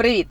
Привіт!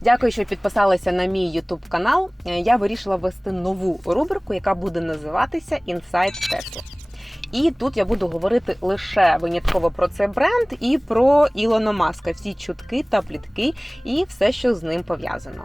Дякую, що підписалися на мій YouTube канал. Е, Я вирішила ввести нову рубрику, яка буде називатися Inside Tesla. І тут я буду говорити лише винятково про цей бренд і про Ілона Маска, всі чутки та плітки і все, що з ним пов'язано.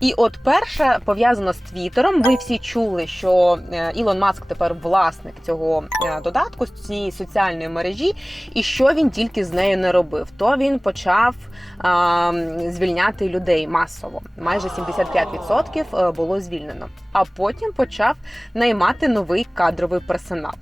І от перше пов'язано з Твіттером. Ви всі чули, що е, Ілон Маск тепер власник цього е, додатку з цієї соціальної мережі, і що він тільки з нею не робив. То він почав а, звільняти людей масово. Майже 75% е, було звільнено. А потім почав наймати новий кадровий персонал.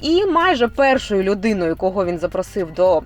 І майже першою людиною, кого він запросив до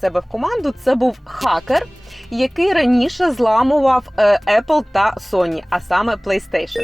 себе в команду, це був хакер, який раніше зламував е, Apple та Sony, а саме PlayStation.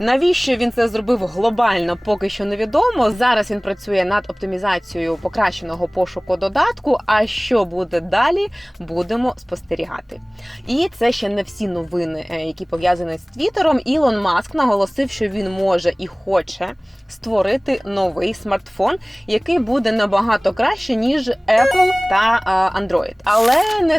Навіщо він це зробив глобально, поки що невідомо. Зараз він працює над оптимізацією покращеного пошуку додатку. А що буде далі, будемо спостерігати. І це ще не всі новини, е, які пов'язані з Твіттером. Ілон Маск наголосив, що він може і хоче створити новий смартфон, який буде набагато краще ніж Apple та е, Android. Але не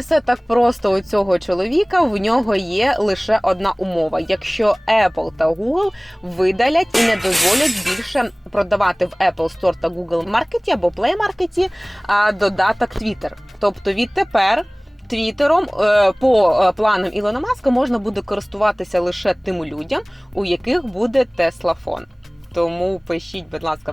все так просто у цього чоловіка. В нього є лише одна умова: якщо Apple та Google видалять і не дозволять більше продавати в Apple Store та Google Market або Play Market а, додаток Twitter. Тобто відтепер. Твіттером е, по е, планам Ілона Маска можна буде користуватися лише тим людям, у яких буде Теслафон. Тому пишіть, будь ласка,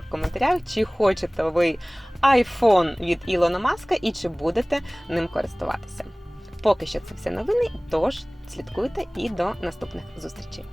в коментарях, чи хочете ви iPhone від Ілона Маска і чи будете ним користуватися. Поки що це все новини, тож слідкуйте і до наступних зустрічей.